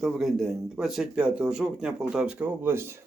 Добрий день. 25 жовтня Полтавська область.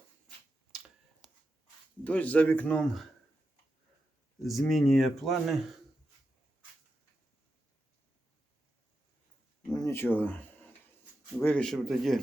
Дощ за вікном змінює плани. Ну нічого. Вирішив тоді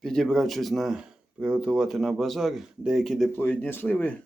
підібрати щось на приготувати на базар. Деякі диплоїдні сливи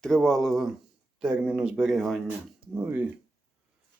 тривалого терміну зберігання. Ну і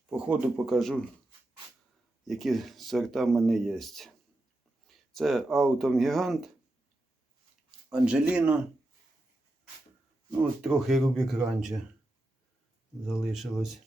по ходу покажу які сорта в мене є. Це Аутом Гігант, Анджеліно. Ну, трохи Рубік Ранче залишилось.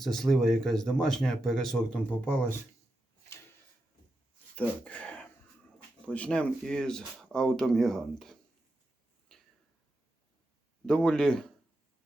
Це слива якась домашня, пересортом попалась. Так. Почнемо із Аутом Гігант. Доволі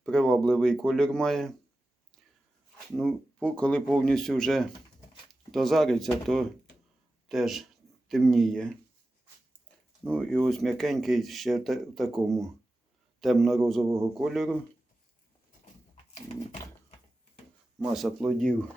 привабливий колір має. Ну, коли повністю вже дозариться, то теж темніє. Ну і ось м'якенький ще в такому темно-розового кольору. Маса плодів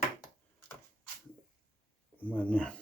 у мене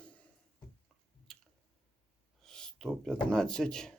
115.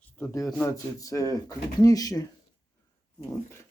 119 це крупніші. От.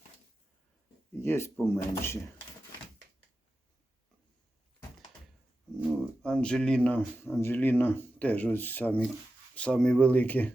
Є поменші. Ну, Анжеліна, Анжеліна теж ось самі, самі великі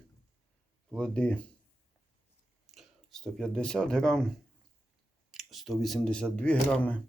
плоди. 150 грам, 182 грами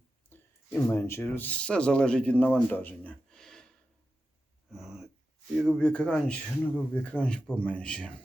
і менше. Все залежить від навантаження. І Рубік Ранч, ну Рубік Ранч поменше.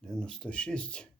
96.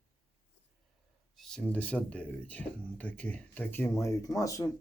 79. Ну, Такі, такі мають масу.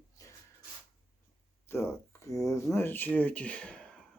Так, е, значить,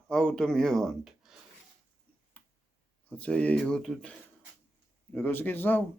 автомгігант. Оце я його тут розрізав.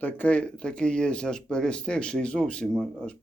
Такий, такий є аж перестигший зовсім, аж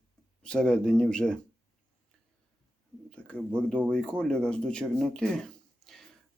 всередині вже такий бордовий колір, аж до чорноти.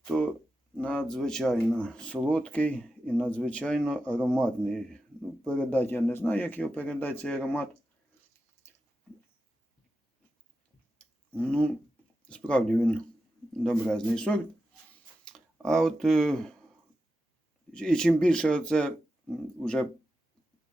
То надзвичайно солодкий і надзвичайно ароматний. Ну, передати я не знаю, як його передати цей аромат. Ну, справді він добрезний сорт. А от е, і чим більше це вже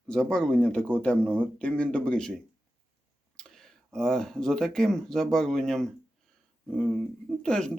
забарвлення такого темного, тим він добріший. А за таким забарвленням ну, теж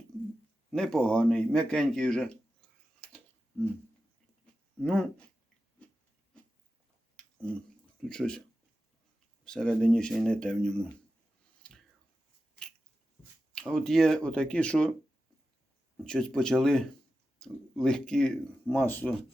непоганий, м'якенький вже. Ну, тут щось всередині ще й не те в ньому. А от є отакі, що щось почали легкі масу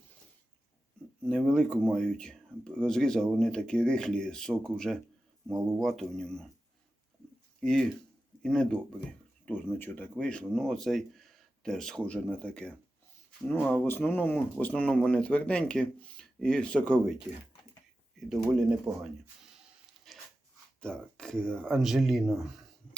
невелику мають. Розрізав, вони такі рихлі, соку вже малувато в ньому. І, і недобрі. Хто знає, що так вийшло. Ну, оцей теж схоже на таке. Ну, а в основному, в основному вони тверденькі і соковиті. І доволі непогані. Так, е, Анжеліно.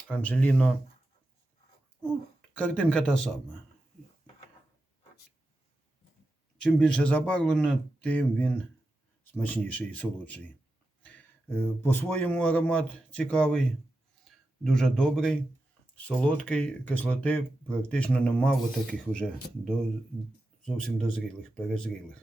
Анжеліно. Ну, картинка та сама. Чим більше забарвлено, тим він смачніший і солодший. Е, По-своєму аромат цікавий, дуже добрий, солодкий, кислоти практично нема в таких уже до, зовсім дозрілих, перезрілих.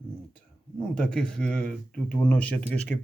От. Ну, таких е, тут воно ще трішки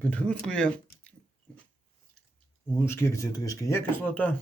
підхруткує. У шкірці трішки є кислота.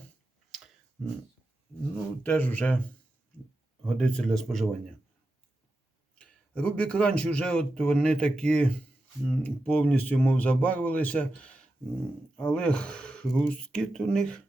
Ну, теж вже годиться для споживання. Рубік Ранч вже от вони такі повністю мов забарвилися, але хрусткіт у них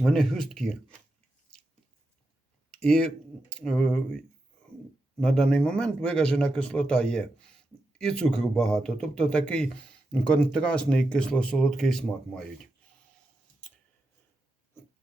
вони хрусткі. І е, на даний момент виражена кислота є. І цукру багато. Тобто такий контрастний кисло-солодкий смак мають.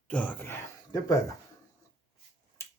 Так, тепер.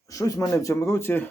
Щось в мене в цьому році,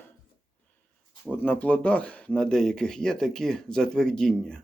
от на плодах, на деяких є такі затвердіння.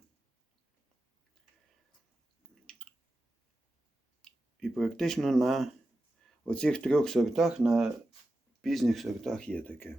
І практично на оцих трьох сортах, на пізніх сортах є таке.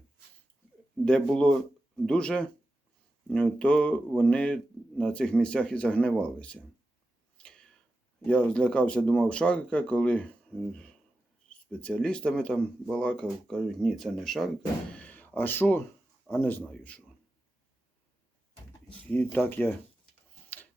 Де було дуже е, то вони на цих місцях і загнивалися. Я злякався, думав, шарка, коли е, спеціалістами там балакав, кажуть, ні, це не шарка. А що? А не знаю що. І так я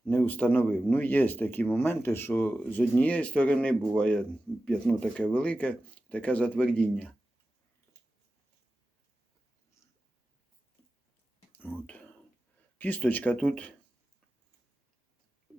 не встановив. Ну, є такі моменти, що з однієї сторони буває п'ятно таке велике, таке затвердіння. От. Кісточка тут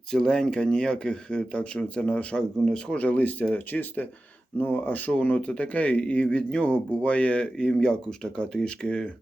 ціленька, ніяких, е, так що це на шарку не схоже, листя чисте. Ну, а що воно це таке? І від нього буває і м'якуш така трішки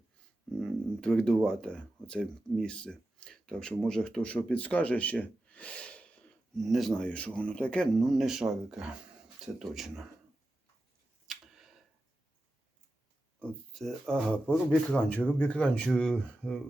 твердувата, оце місце. Так що, може, хто що підскаже ще. Не знаю, що воно таке, ну не шарика. Це точно. Оце, ага, по рубікранчу. Рубікранчу е,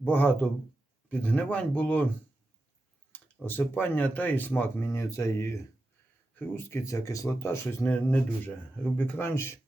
багато підгнивань було, осипання, та і смак мені цей хрусткий, ця кислота, щось не, не дуже. Рубікранч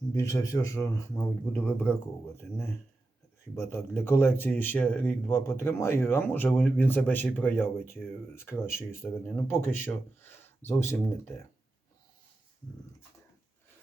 більше всього, що, мабуть, буду вибраковувати. Не? Хіба так, для колекції ще рік-два потримаю, а може він себе ще й проявить е, з кращої сторони. Ну, поки що зовсім не те.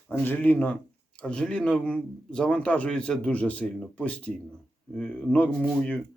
Анжеліно, Анжеліно завантажується дуже сильно, постійно. Е, Нормую.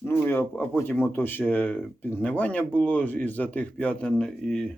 Ну, а, а потім ото ще підгнивання було із-за тих п'ятин і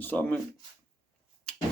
саме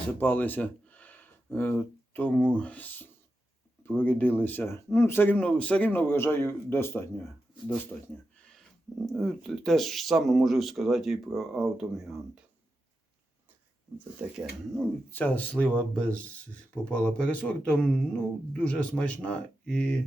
сипалися. Е, Тому порядилися. Ну, все рівно, все рівно врожаю достатньо. достатньо. Ну, Те ж саме можу сказати і про автомігрант. Це таке. Ну, ця слива без попала пересортом, ну, дуже смачна і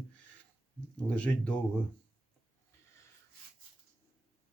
лежить довго.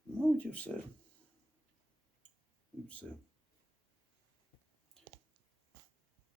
Ну, і все. І все.